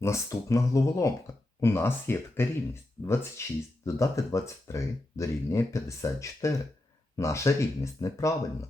Наступна головоломка. У нас є така рівність 26 додати 23 дорівнює 54. Наша рівність неправильна.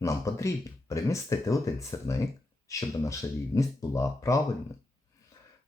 Нам потрібно перемістити один сірник, щоб наша рівність була правильною.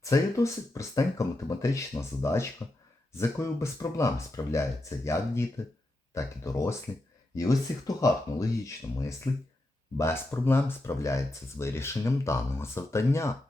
Це є досить простенька математична задачка, з якою без проблем справляються як діти, так і дорослі. І усі, хто гарно логічно мислить, без проблем справляється з вирішенням даного завдання.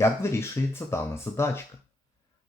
Як вирішується дана задачка?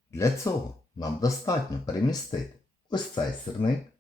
Для цього нам достатньо перемістити ось цей сірник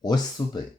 ось сюди.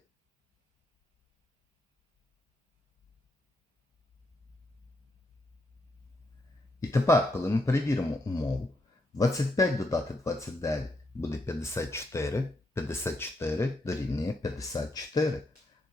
І тепер, коли ми перевіримо умову, 25 додати 29 буде 54, 54 дорівнює 54.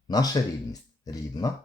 Наша рівність рівна,